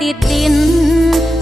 ติดดิน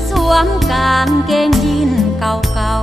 สวมกางเกงยีนเก่า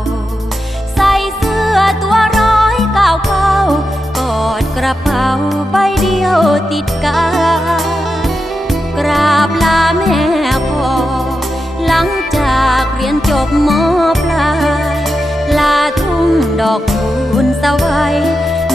ๆ ใส่เสื้อตัวร้อยเก่าๆกอดกระเป๋าใบเดียวติดกากราบลาแม่พ่อหลังจากเรียนจบมอปลายลาทุ่งดอกคูณสวัย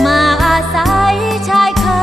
มาอาศัยชายคา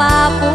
ป่าปู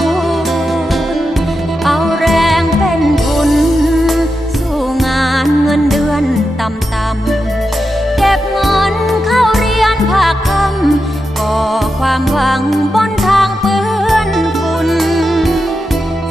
ความหวังบนทางเปื้อนฝุ่น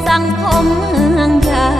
สังคมเมืองใหญ่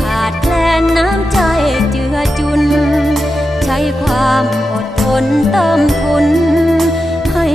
ขาดแคลนน้ำใจเจือจุน ใช้ความอดทนเติมทุนให้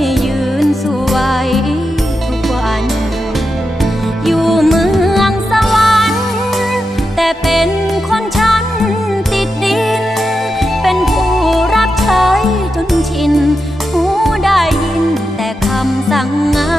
สั่งงา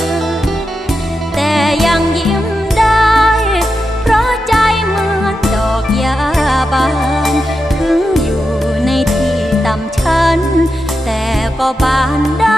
นแต่ยังยิ้มได้ เพราะใจเหมือนดอกยาบานถึงอยู่ในที่ต่ำชันแต่ก็บานได้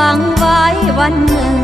หวังไว้วันหนึ่ง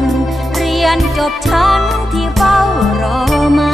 เรียนจบชั้นที่เฝ้ารอมา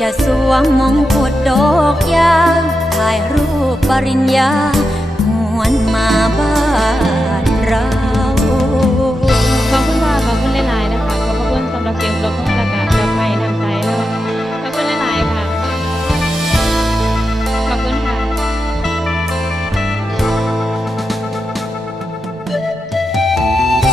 จะสวมมงกุฎดอกยาถ่ายรูปปริญญาหวนมาบ้าน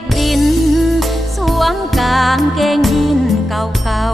ดดิน สวมกางเกงยีนเก่า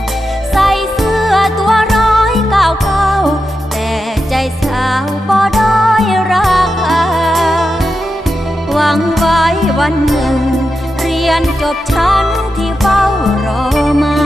ๆ ใส่เสื้อตัวร้อยเก่าๆ แต่ใจสาวบ่ด้อยราคา หวังไว้วันหนึ่ง เรียนจบชั้นที่เฝ้ารอมา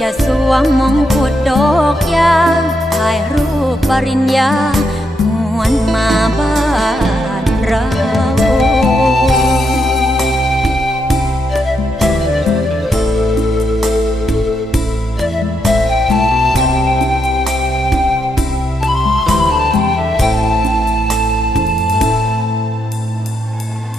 จะสวมมงกุฎดอกยาถ่ายรูปปริญญาหวนมาบ้า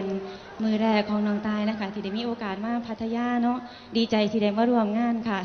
เป็นมือแรกของน้องตายนะคะที่ได้มีโอกาสมาพัทยาเนาะดีใจที่ได้มาร่วมงานค่ะ